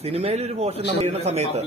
സിനിമയിൽ ഒരു പോർഷൻ നമ്മൾ ചെയ്യുന്ന സമയത്ത്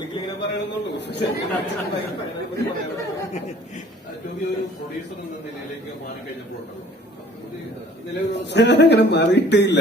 അങ്ങനെ മാറിയിട്ടേ ഇല്ല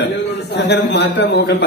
അങ്ങനെ മാറ്റാൻ നോക്കണ്ട.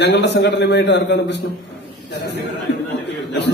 ഞങ്ങളുടെ സംഘടനയുമായിട്ട് ആർക്കാണ് പ്രശ്നം?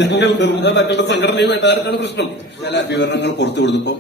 ഞങ്ങൾ നിർമ്മാതാക്കളുടെ സംഘടനയുമായിട്ട് ആർക്കാണ് പ്രശ്നം. ചില വിവരണങ്ങൾ പുറത്തു കൊടുത്തപ്പോൾ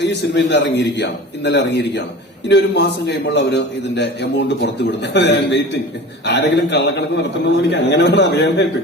ഈ സിനിമ ഇന്ന് ഇറങ്ങിയിരിക്കുകയാണ്. ഇന്നലെ ഇറങ്ങിയിരിക്കുകയാണ്. ഇനി ഒരു മാസം കഴിയുമ്പോൾ അവർ ഇതിന്റെ എമൗണ്ട് പുറത്തു വിടുന്നു. വെയിറ്റിംഗ് ആരെങ്കിലും കള്ളക്കണക്ക് നടത്തണമെന്ന് എനിക്ക് അങ്ങനെ വേണം അറിയാനായിട്ട്.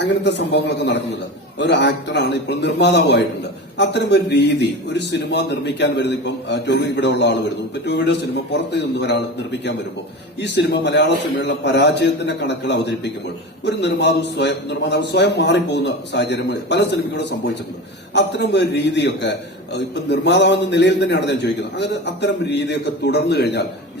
അങ്ങനത്തെ സംഭവങ്ങളൊക്കെ നടക്കുന്നത് ഒരു ആക്ടറാണ് ഇപ്പോൾ നിർമ്മാതാവുമായിട്ടുണ്ട്. അത്തരം ഒരു രീതി ഒരു സിനിമ നിർമ്മിക്കാൻ വരുന്ന ഇപ്പം ടോവി ഇവിടെ ഉള്ള ആൾ വരുന്നു. ഇപ്പൊ ടോബിയുടെ സിനിമ പുറത്ത് നിന്ന് ഒരാൾ നിർമ്മിക്കാൻ വരുമ്പോൾ ഈ സിനിമ മലയാള സിനിമയിലുള്ള പരാജയത്തിന്റെ കണക്കുകൾ അവതരിപ്പിക്കുമ്പോൾ ഒരു നിർമ്മാതാവ് സ്വയം നിർമ്മാതാവ് സ്വയം മാറിപ്പോകുന്ന സാഹചര്യം പല സിനിമകളും സംഭവിച്ചിട്ടുണ്ട്. അത്തരം ഒരു രീതിയൊക്കെ ഇപ്പൊ നിർമ്മാതാവ് എന്ന നിലയിൽ തന്നെയാണ് ഞാൻ ചോദിക്കുന്നത്. അങ്ങനെ അത്തരം രീതിയൊക്കെ തുടർന്നു കഴിഞ്ഞാൽ ഈ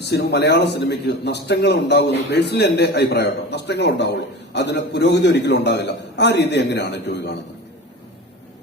സിനിമ മലയാള സിനിമയ്ക്ക് നഷ്ടങ്ങൾ ഉണ്ടാകുമെന്ന് പേഴ്സണലി എന്റെ അഭിപ്രായം കേട്ടോ. നഷ്ടങ്ങൾ ഉണ്ടാവുള്ളൂ. അതിന് പുരോഗതി ഒരിക്കലും ഉണ്ടാവില്ല. ആ രീതി എങ്ങനെയാണ് ടോബി കാണുന്നത്?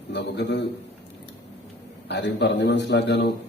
നമുക്കത് ആരെയും പറഞ്ഞു മനസ്സിലാക്കാനോ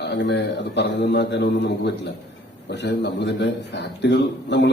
അങ്ങനെ അത് പറഞ്ഞു നന്നാക്കാനോ ഒന്നും നമുക്ക് പറ്റില്ല. പക്ഷെ നമ്മളിതിന്റെ ഫാക്ടുകൾ നമ്മൾ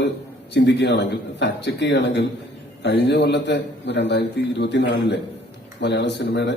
ചിന്തിക്കുകയാണെങ്കിൽ ഫാക്ട് ചെക്ക് ചെയ്യുകയാണെങ്കിൽ കഴിഞ്ഞ കൊല്ലത്തെ രണ്ടായിരത്തി ഇരുപത്തിനാലിലെ മലയാള സിനിമയുടെ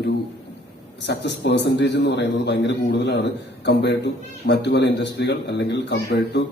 ഒരു സക്സസ് പെർസെന്റേജ് എന്ന് പറയുന്നത് ഭയങ്കര കൂടുതലാണ്. കമ്പയർ ടു മറ്റു പല ഇൻഡസ്ട്രികൾ അല്ലെങ്കിൽ കമ്പയർ ടു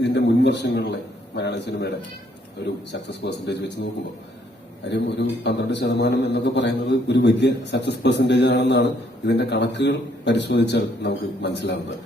ഇതിന്റെ മുൻ വർഷങ്ങളിലെ മലയാള സിനിമയുടെ ഒരു സക്സസ് പെർസെന്റേജ് വെച്ച് നോക്കുമ്പോൾ കാര്യം ഒരു പന്ത്രണ്ട് ശതമാനം എന്നൊക്കെ പറയുന്നത് ഒരു വലിയ സക്സസ് പെർസെന്റേജ് ആണെന്നാണ് ഇതിന്റെ കണക്കുകൾ പരിശോധിച്ചാൽ നമുക്ക് മനസ്സിലാവുന്നത്.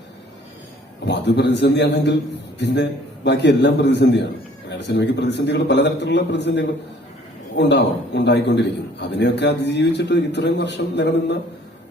അപ്പൊ അത് പ്രതിസന്ധിയാണെങ്കിൽ പിന്നെ ബാക്കി എല്ലാം പ്രതിസന്ധിയാണ്. മലയാള സിനിമയ്ക്ക് പ്രതിസന്ധികൾ പലതരത്തിലുള്ള പ്രതിസന്ധികൾ ഉണ്ടാവാം ഉണ്ടായിക്കൊണ്ടിരിക്കും അതിനെയൊക്കെ അതിജീവിച്ചിട്ട് ഇത്രയും വർഷം നിലനിന്ന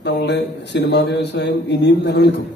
നമ്മളുടെ സിനിമാ വ്യവസായം ഇനിയും നിലനിൽക്കും.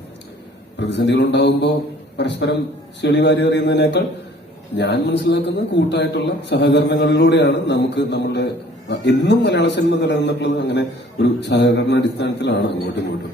പ്രതിസന്ധികൾ ഉണ്ടാകുമ്പോൾ പരസ്പരം ചെളിവാരി അറിയുന്നതിനേക്കാൾ ഞാൻ മനസ്സിലാക്കുന്നത് കൂട്ടായിട്ടുള്ള സഹകരണങ്ങളിലൂടെയാണ് നമുക്ക് നമ്മുടെ എന്നും മലയാള സിനിമ നിലനിന്നിട്ടുള്ളത് അങ്ങനെ ഒരു സഹകരണ അടിസ്ഥാനത്തിലാണ് അങ്ങോട്ടും ഇങ്ങോട്ടും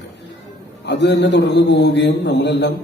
അത് തന്നെ തുടർന്ന് പോവുകയും നമ്മളെല്ലാം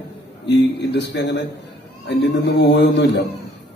ഈ ഇൻഡസ്ട്രി അങ്ങനെ അന്യം നിന്ന് പോവുകയൊന്നുമില്ല.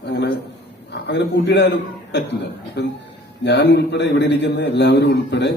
അങ്ങനെ അങ്ങനെ കൂട്ടിയിടാനും പറ്റില്ല. ഇപ്പം ഞാൻ ഉൾപ്പെടെ ഇവിടെ ഇരിക്കുന്ന എല്ലാവരും ഉൾപ്പെടെ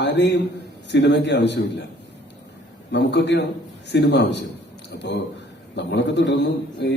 ആരെയും സിനിമയ്ക്ക് ആവശ്യമില്ല. നമുക്കൊക്കെയാണ് സിനിമ ആവശ്യം. അപ്പോ നമ്മളൊക്കെ തുടർന്നും ഈ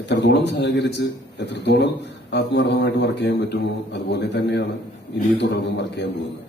എത്രത്തോളം സഹകരിച്ച് എത്രത്തോളം ആത്മാർത്ഥമായിട്ട് വർക്ക് ചെയ്യാൻ പറ്റുമോ അതുപോലെ തന്നെയാണ് ഇനിയും തുടർന്നും വർക്ക് ചെയ്യാൻ പോകുന്നത്.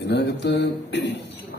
ഇതിനകത്ത്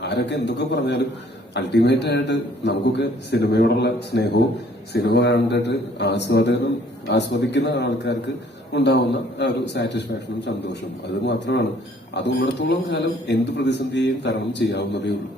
ആരൊക്കെ എന്തൊക്കെ പറഞ്ഞാലും അൾട്ടിമേറ്റ് ആയിട്ട് നമുക്കൊക്കെ സിനിമയോടുള്ള സ്നേഹവും സിനിമ കണ്ടിട്ട് ആസ്വാദനം ആസ്വദിക്കുന്ന ആൾക്കാർക്ക് ഉണ്ടാവുന്ന ഒരു സാറ്റിസ്ഫാക്ഷനും സന്തോഷവും. അത് മാത്രമാണ്. അത് ഉള്ളിടത്തോളം കാലം എന്ത് പ്രതിസന്ധിയെയും തരണം ചെയ്യാവുന്നതേ ഉള്ളൂ.